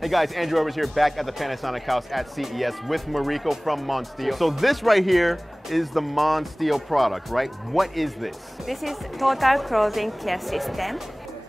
Hey guys, Andru Edwards here back at the Panasonic House at CES with Mariko from MonStyle. So this right here is the MonStyle product, right? What is this? This is total clothing care system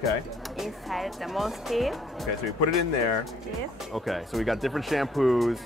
Okay. inside the MonStyle. Okay, so you put it in there. Yes. Okay, so we got different shampoos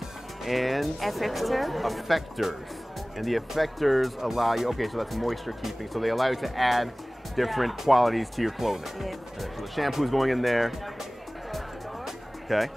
and Effector. effectors. And the effectors allow you, okay, so that's moisture keeping. So they allow you to add different qualities to your clothing. Yes. So the shampoo's going in there. Okay.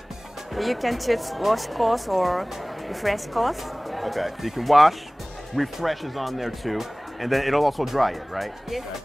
You can choose wash course or refresh course. Okay. So you can wash, refresh is on there too, and then it'll also dry it, right? Yes.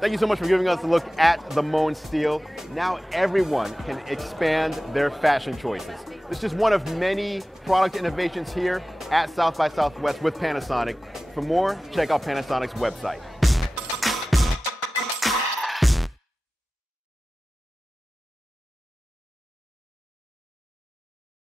Thank you so much for giving us a look at the MonStyle. Now everyone can expand their fashion choices. It's just one of many product innovations here at South by Southwest with Panasonic. For more, check out Panasonic's website.